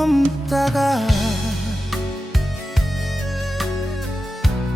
걷다가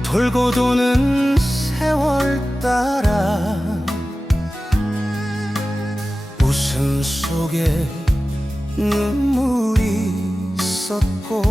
돌고 도는 세월 따라 웃음 속에 눈물이 있었고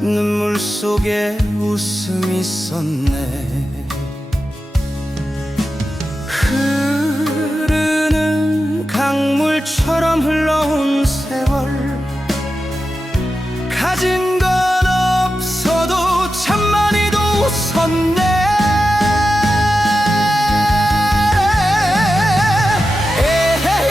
눈물 속에 웃음이 있었네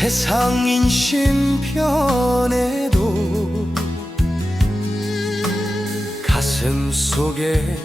세상 인심 변해도 가슴 속에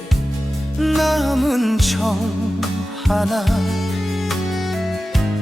남은 정 하나.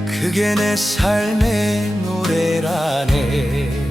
그게 내 삶의 노래라네.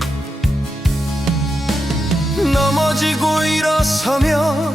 넘어지고 일어서며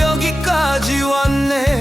여기까지 왔네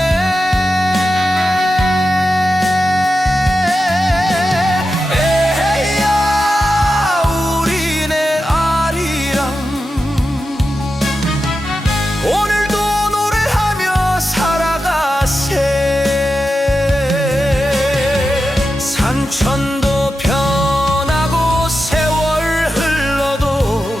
천도 변하고 세월 흘러도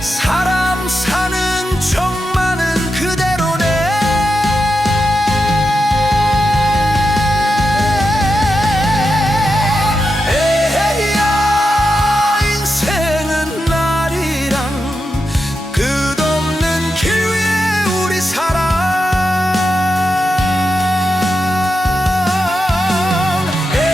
사